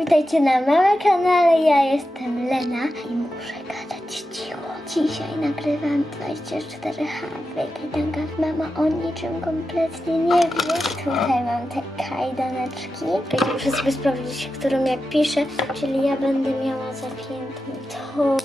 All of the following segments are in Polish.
witajcie na małym kanale. Ja jestem Lena i muszę gadać cicho. Dzisiaj nagrywam 24H w kajdankach. Mama o niczym kompletnie nie wie. Tutaj mam te kajdaneczki. Muszę sobie sprawdzić, którą ja piszę. Czyli ja będę miała zapiętą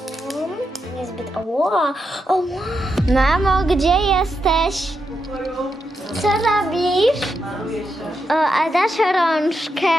tą. Niezbyt... Oła! Oła! Mamo, gdzie jesteś? Co robisz? O, a dasz rączkę?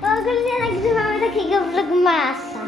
Bo ogólnie nagrywamy takiego vlogmasa.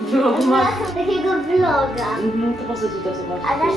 Vlogmas. Takiego vloga. Mhm, to po co ci to zobacz? A dasz...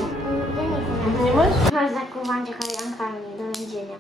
Ja nie wiem. Nie masz? Kajdankami do więzienia.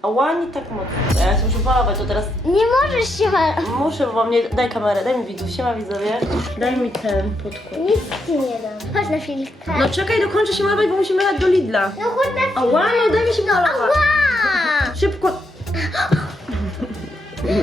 A łani tak mocno. Ja się muszę malować, to teraz Nie możesz się malować. muszę, bo mnie... Daj kamerę, daj mi widzów, siema widzowie. Daj mi ten podkład. Nic ci nie dam. Chodź na chwilkę. No czekaj, dokończę się malować, bo musimy jechać do Lidla. No chodź na A łani, no daj mi się malować. Ała! Szybko.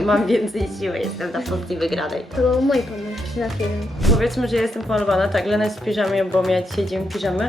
Mam więcej siły, jestem na pozycji wygranej. To był mój pomysł na film. Powiedzmy, że jestem pomalowana, tak, Lena jest w piżamie, bo miała dzisiaj dzień piżamy.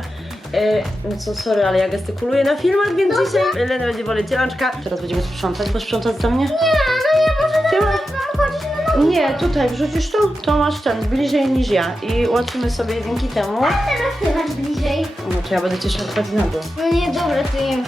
E, no co, sorry, ale ja gestykuluję na filmach, więc dzisiaj Lena będzie woleć dzielanczka. Teraz będziemy sprzątać, bo sprzątać za mnie? Nie, no nie, może Ty teraz ma- mam chodzić na. Nie, tutaj wrzucisz to, to masz ten, bliżej niż ja i ułatwimy sobie dzięki temu. Teraz ty masz bliżej. No to ja będę cię szarpać na dół. No nie, dobra, to nie.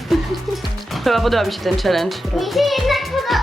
Chyba podoba mi się ten challenge. Mi się jednak podoba.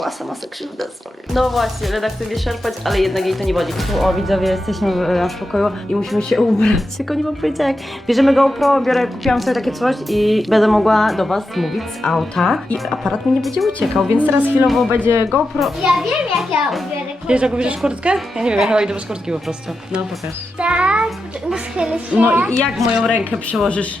Au, au, au, au, a sama se krzywdę zrobię. No właśnie, chce mnie szarpać, ale jednak jej to nie wodzi. Tu, o widzowie, jesteśmy w e, naszym pokoju i musimy się ubrać. Tylko nie mam pojęcia jak. Bierzemy GoPro, biorę, kupiłam sobie takie coś i będę mogła do was mówić z auta i aparat mi nie będzie uciekał, więc teraz chwilowo będzie GoPro. Ja wiem, jak ja ubiorę kurtkę. Wiesz, jak ubierzesz kurtkę? Ja nie wiem, ja chyba idę bez kurtki po prostu. No, pokaż. Tak, muszę się. No i jak moją rękę przełożysz?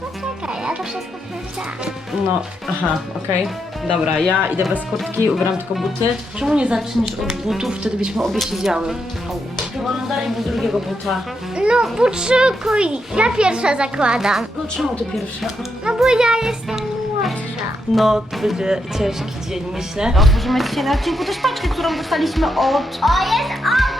Poczekaj, ja to wszystko przeczytałam. No, aha, okej. Dobra, ja idę bez kurtki, ubieram tylko buty. Czemu nie zaczniesz od butów? Wtedy byśmy obie siedziały. Au. Chyba no daj mi drugiego buta. No, poczekaj, ja pierwsza zakładam. No czemu ty pierwsza? No bo ja jestem młodsza. No, to będzie ciężki dzień, myślę. Otworzymy dzisiaj na odcinku też paczkę, którą dostaliśmy od... O, jest ogromna!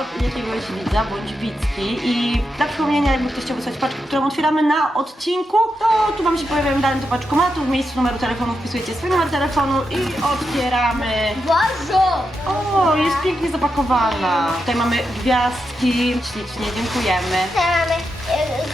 Od jakiegoś widza bądź widzki i dla przypomnienia, jakby ktoś chciał wysłać paczkę, którą otwieramy na odcinku, to tu wam się pojawiają dane do paczkomatu, w miejscu numeru telefonu wpisujecie swój numer telefonu i otwieramy. Bożo! O, jest pięknie zapakowana. Tutaj mamy gwiazdki, ślicznie, dziękujemy. Tutaj mamy e,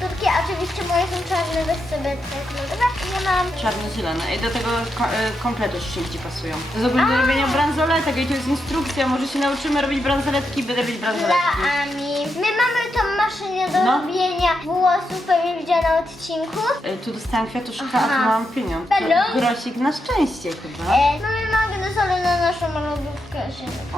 szybkutki, oczywiście moje są czarne, bez sobie tak lodowe. Nie mam Czarno-zielone i do tego ko y, kompletu szybci pasują. To jest ogólnie do robienia bransoletek i tu jest instrukcja, może się nauczymy robić bransoletki, będę robić dla bransoletki. Ami. My mamy tą maszynę do No. robienia włosów, pewnie widziała na odcinku. Y, Tu dostałam kwiatuszka, a Aha. tu mam pieniądz. Hello? Grosik na szczęście chyba. E, mamy magnes, ale na naszą lodówkę się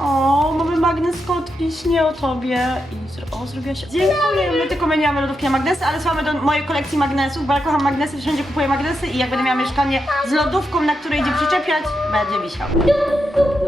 O, mamy magnes kotki, śnię o tobie. I zro- o, zrobiła się. Dziękujemy, tylko my nie mamy lodówki na magnesy, ale słuchamy do mojej kolekcji magnesów, bo ja kocham magnesy, wszędzie kupuję magnesy i jak będę miała mieszkanie z lodówką, na której idzie przyczepiać, będzie wisiał.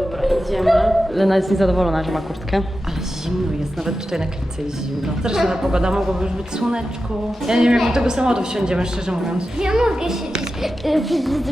Dobra, idziemy. Lena jest niezadowolona, że ma kurtkę. Ale zimno jest, nawet tutaj na klinice jest zimno. Straszna ta pogoda, mogłoby już być słoneczko. Ja nie wiem, jak do tego samochodu wsiądziemy, szczerze mówiąc. Nie mogę siedzieć e,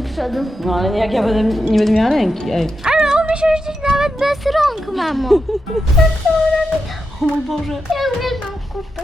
do przodu. No ale jak ja będę, nie będę miała ręki, ej. Ale umiesz jeździć nawet bez rąk, mamo. Tak to ona mi dała. O mój Boże. Ja uwielbiam.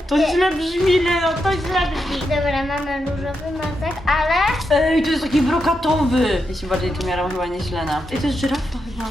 To źle brzmi, Leno, to źle brzmi. Dobra, mamy różowy mazek, ale... Ej, to jest taki brokatowy! Ja się bardziej tu miałam chyba nie źlena. Ej, to jest żyrafa chyba.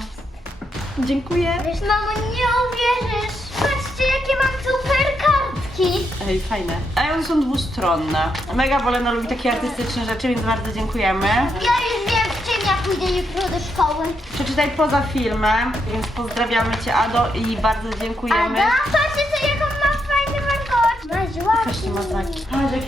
Dziękuję. Wiesz, mamo, nie uwierzysz. Patrzcie, jakie mam super kartki. Ej, fajne. Ej, one są dwustronne. Mega Bolena lubi takie artystyczne rzeczy, więc bardzo dziękujemy. Ja już wiem, w czym ja pójdę jutro do szkoły. Przeczytaj poza filmem, więc pozdrawiamy Cię Ado i bardzo dziękujemy. Ada, patrzcie, co, jaką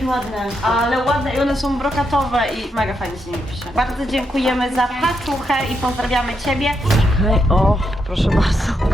jakie ładne. Ale ładne i one są brokatowe i mega fajnie się nimi pisze. Bardzo dziękujemy za paczuchę i pozdrawiamy Ciebie. Czekaj, o, proszę bardzo.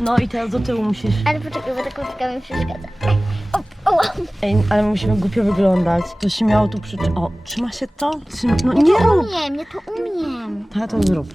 No i teraz do tyłu musisz. Ale poczekaj, bo ta kurtka mi przeszkadza. O, o, Ej, ale my musimy głupio wyglądać. To się miało tu przy... O, trzyma się to? Trzyma... No nie to rób! umiem, nie to umiem. To ja to zrób.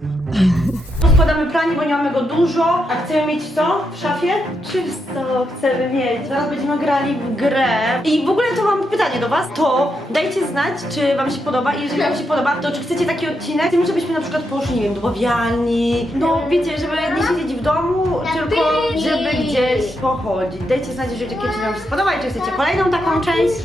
Składamy pranie, bo nie mamy go dużo, a chcemy mieć co w szafie? Czysto chcemy mieć. Teraz będziemy grali w grę. I w ogóle to mam pytanie do was, to dajcie znać, czy wam się podoba i jeżeli wam się podoba, to czy chcecie taki odcinek, chcemy, żebyśmy na przykład poszli, nie wiem, do bawialni, no wiecie, żeby nie siedzieć w domu, tylko żeby gdzieś pochodzić. Dajcie znać, jeżeli taki odcinek wam się spodoba i czy chcecie kolejną taką część.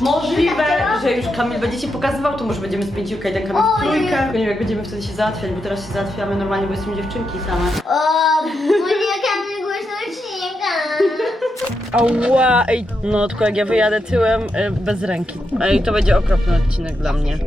Możliwe, że już Kamil będzie się pokazywał, to może będziemy spędzić kajdankami w trójkę. Nie wiem, jak będziemy wtedy się załatwiać, bo teraz się załatwiamy normalnie, bo jesteśmy dziewczynki same. O, Monika, ty głośno odcinka. Ała, ej, no tylko jak ja wyjadę tyłem y, bez ręki. Ej, to będzie okropny odcinek dla mnie.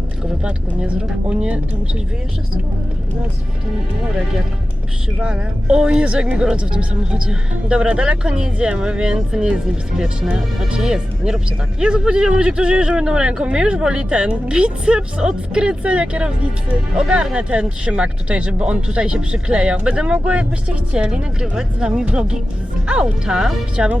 Tylko wypadku nie zrób. O nie, tam coś wyjeżdża z tego w ten murek jak przywalę. O Jezu, jak mi gorąco w tym samochodzie. Dobra, daleko nie jedziemy, więc to nie jest niebezpieczne. Znaczy jest, nie róbcie tak. Jezu, powiedziałam ludzie, którzy jeżdżą jedną ręką. Mnie już boli ten biceps od skręcenia kierownicy. Ogarnę ten trzymak tutaj, żeby on tutaj się przyklejał. Będę mogła, jakbyście chcieli, nagrywać z wami vlogi z auta. Chciałabym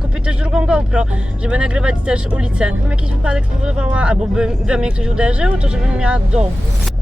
kupić też drugą GoPro, żeby nagrywać też ulicę. Gdybym jakiś wypadek spowodowała, albo by we mnie ktoś uderzył, to żebym miała dowód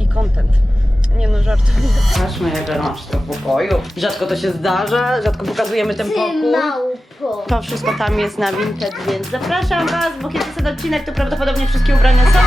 i content. Nie no, żartuję. Masz to w pokoju. Rzadko to się zdarza, rzadko pokazujemy ten pokój. małpo. To wszystko tam jest na Vinted, więc zapraszam Was, bo kiedy ten odcinek, to prawdopodobnie wszystkie ubrania są.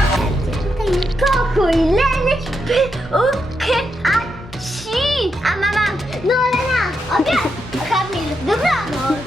Tutaj pokój, Leny, pyłkę, a ci. A mama, no Lena, obiad. Kamil, dobranoc.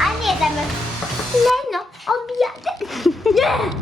A nie damy. Leno, obiadek. Nie.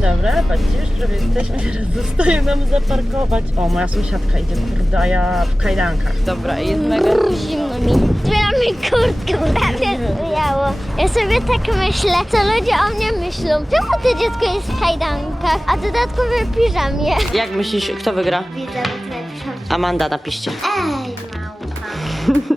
Dobra, patrzcie, już prawie jesteśmy, teraz zostaje nam zaparkować. O, moja sąsiadka idzie, kurde, a ja w kajdankach. Dobra, jest mega... Zimno mi. Zbieram mi kurtkę, prawie zwijało. Ja sobie tak myślę, co ludzie o mnie myślą. Czemu to dziecko jest w kajdankach, a dodatkowo w piżamie? Jak myślisz, kto wygra? Widzę, że piżamie. Amanda, napiszcie. Ej, małpa.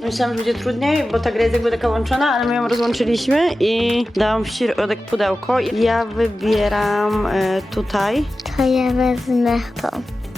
Myślałam, że będzie trudniej, bo ta gra jest jakby taka łączona, ale my ją rozłączyliśmy i dałam w środek pudełko. Ja wybieram e, tutaj. To ja wezmę to.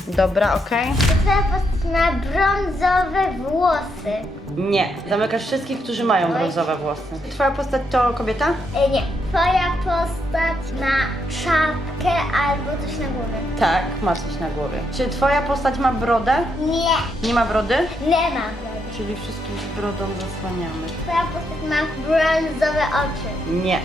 Dobra, okej. Postać ma brązowe włosy. Nie, zamykasz wszystkich, którzy mają brązowe włosy. Twoja postać to kobieta? E, nie. Twoja postać ma czapkę albo coś na głowie. Tak, ma coś na głowie. Czy twoja postać ma brodę? Nie. Nie ma brody? Nie ma. Czyli wszystkich z brodą zasłaniamy. Twoja postać ma brązowe oczy. Nie.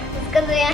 Zgaduję?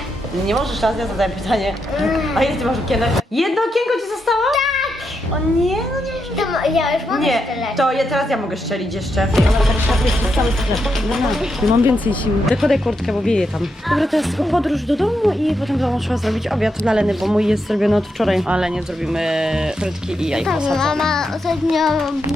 Nie możesz teraz, ja zadaję pytanie. A ile ty masz okienek? Jedno okienko ci zostało? Tak! O nie, no nie możesz. To mo- ja już mogę Nie, strzelać. to ja teraz ja mogę szczelić jeszcze. Tak sklep. Dobra, nie mam więcej siły. Zakładaj kurtkę, bo wieje tam. Dobra, teraz tylko podróż do domu i potem w domu trzeba zrobić obiad dla Leny, bo mój jest zrobiony od wczoraj. Ale nie zrobimy frytki i jajko Tak, mama ostatnio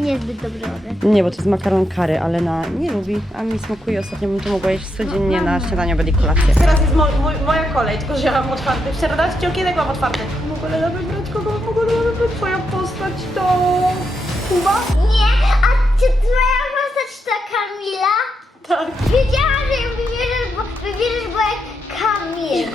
niezbyt dobry obiad. Nie, bo to jest makaron kary, ale na nie lubi, a mi smakuje. Ostatnio bym to mogła jeść codziennie na śniadanie, obiad i kolację. Teraz jest mo- mój- moja kolej, tylko że ja mam otwarty. 14 okienek mam otwarty. Mogę wybrać, kogo mogę Lena wybrać? Twoja postać to... Kuba? Nie, a czy twoja postać to Kamila? Tak. Wiedziałam, że ją wybierzesz, bo wybierzesz, bo jak Kamil.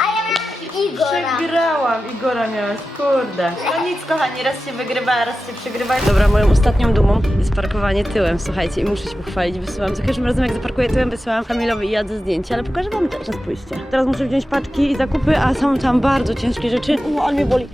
A ja miałam Igora. Przegrałam, Igora miałaś, kurde. No nic kochani, raz się wygrywa, raz się przegrywa. Dobra, moją ostatnią dumą jest parkowanie tyłem, słuchajcie, i muszę się pochwalić, wysyłam, za każdym razem jak zaparkuję tyłem, wysyłam Kamilowi i jadę zdjęcie, ale pokażę wam też, spójrzcie. Teraz muszę wziąć paczki i zakupy, a są tam bardzo ciężkie rzeczy. U, ale mnie boli.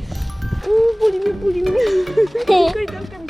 U, boli mnie, boli mnie.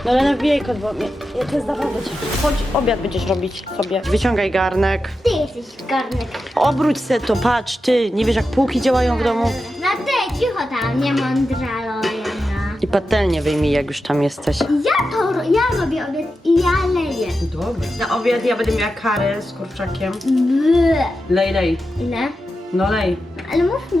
No ale nawijaj kot, bo mnie, ja to jest zawodę cię. Chodź, obiad będziesz robić sobie. Wyciągaj garnek. Ty jesteś garnek. Obróć se to, patrz, ty, nie wiesz jak półki działają w domu? No ty, cicho tam, nie mądralo jedna. I patelnię wyjmij, jak już tam jesteś. Ja to, ro- ja robię obiad i ja leję. Dobra. Na obiad ja będę miała karę z kurczakiem. Ble. Lej, lej. Ile? No lej. Ale mów mi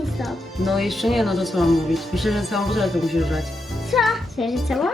stop. No jeszcze nie, no to co mam mówić? Myślę, że całą butelkę musisz wlać. Co? Serio całą?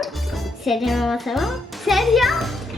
Serio mama całą? Serio?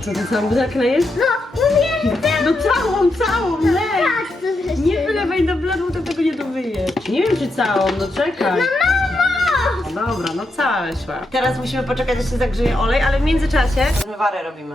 Co, ty całą butelkę? No, mówię, że. No całą, całą, lej! Tak, to. Nie wylewaj do bladu, to tego nie dowyjesz. Nie wiem czy całą, no czekaj. Mamo! No dobra, no cała szła. Teraz musimy poczekać, aż się zagrzeje olej, ale w międzyczasie zmywarę robimy.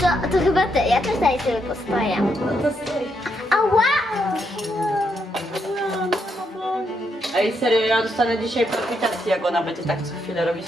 To, to chyba ty, ja też tutaj sobie postoję. No to stoi. Ała! Ej, serio, ja dostanę dzisiaj palpitacji, jak ona będzie tak co chwilę robić.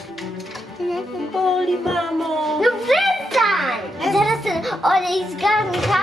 Boli, mamo! No przestań! Zaraz ten olej z garnka,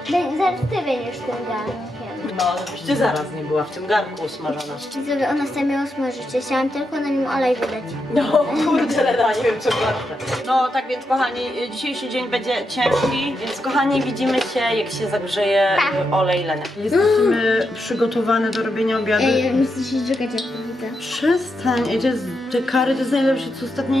zaraz ty będziesz tym garnkiem. No, żebyś ty zaraz nie była w tym garnku usmażona. Widzowie, ona chce mnie usmażyć. Ja chciałam tylko na nim olej wydać. No kurde, Lena, nie wiem co ważne. No tak więc kochani, dzisiejszy dzień będzie ciężki, więc kochani widzimy się jak się zagrzeje Tak. y, olej Leny. Jesteśmy przygotowane do robienia obiadu. Ej, myślę się żygać jak to widzę. Przestań, Ej, to jest, te kary to jest najlepsze co ostatnio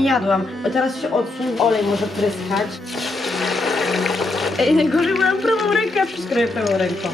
jadłam. A teraz się odsuń, olej może pryskać. Ej, najgorzej moją prawą rękę, wszystko robię prawą ręką.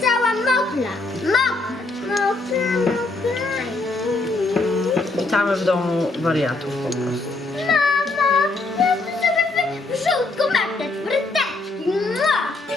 Cała mokra. Mokra. Mokra, mokra. Witamy w domu wariatów po prostu.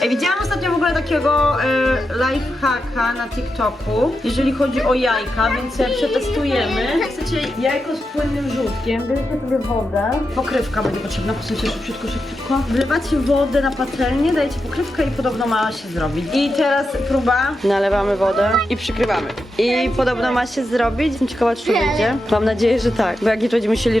Ej, widziałam ostatnio w ogóle takiego e, lifehacka na TikToku, jeżeli chodzi o jajka, więc je przetestujemy. Chcecie jajko z płynnym żółtkiem, bierzecie sobie wodę, pokrywka będzie potrzebna, posuńcie szybciutko, szybciutko. Wlewacie wodę na patelnię, dajecie pokrywkę i podobno ma się zrobić. I teraz próba. Nalewamy wodę i przykrywamy. I podobno ma się zrobić. Jestem ciekawa, czy to wyjdzie. Mam nadzieję, że tak, bo jak nie, to będziemy musieli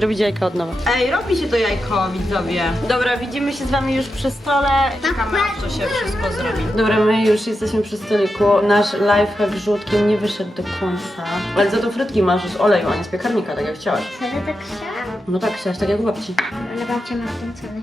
robić jajka od nowa. Ej, robi się to jajko, widzowie. Dobra, widzimy się z wami już przy stole. Czekamy, aż to się wszystko zrobi. Dobra, my już jesteśmy przy stoliku. Nasz lifehack żółtkiem nie wyszedł do końca. Ale za to frytki masz z oleju, a nie z piekarnika, tak jak chciałaś. Serio tak chciałam? No tak, chciałaś, tak jak u babci. Ale babcia ma wkręcony.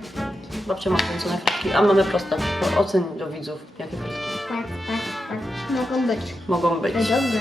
Babcia ma kręcone frytki, a mamy proste. Ocen do widzów, jakie frytki Patrz, patrz, patrz. Mogą być. mogą być. To dobrze.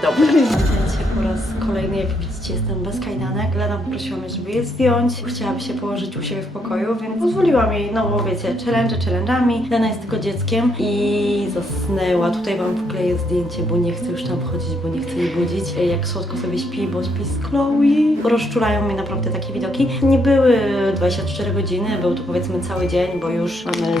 Dobre. Po raz kolejny, jak widzicie jestem bez kajdanek. Lena poprosiła mnie, żeby je zdjąć. Chciałaby się położyć u siebie w pokoju, więc pozwoliłam jej, no bo wiecie, challenge challenge'ami. Lena jest tylko dzieckiem i zasnęła. Tutaj wam wkleję zdjęcie, bo nie chcę już tam wchodzić, bo nie chcę jej budzić. Jak słodko sobie śpi, bo śpi z Chloe. Rozczulają mnie naprawdę takie widoki. Nie były 24 godziny, był to powiedzmy cały dzień, bo już mamy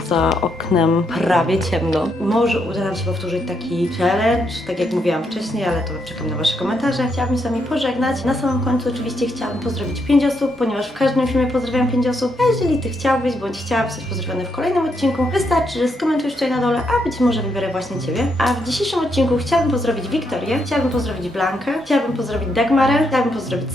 za oknem prawie ciemno. Może uda nam się powtórzyć taki challenge, tak jak mówiłam wcześniej, ale to czekam na Wasze komentarze. Chciałabym z Wami pożegnać. Na samym końcu oczywiście chciałam pozdrowić 5 osób, ponieważ w każdym filmie pozdrawiam 5 osób. A jeżeli Ty chciałbyś, bądź chciałabyś być pozdrowiony w kolejnym odcinku, wystarczy, że skomentujesz tutaj na dole, a być może wybiorę właśnie Ciebie. A w dzisiejszym odcinku chciałabym pozdrowić Wiktorię, chciałabym pozdrowić Blankę, chciałabym pozdrowić Dagmarę, chciałabym pozdrowić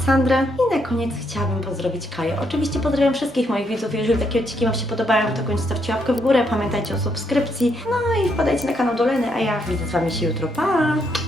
Sandrę i na koniec chciałabym pozdrowić Kaję. Oczywiście pozdrawiam wszystkich moich widzów. Jeżeli takie odcinki Wam się podobają, to koniecznie stawcie łapkę w górę, pamiętajcie o subskrypcji, no i wpadajcie na kanał Doleny, a ja widzę z Wami się jutro. Pa!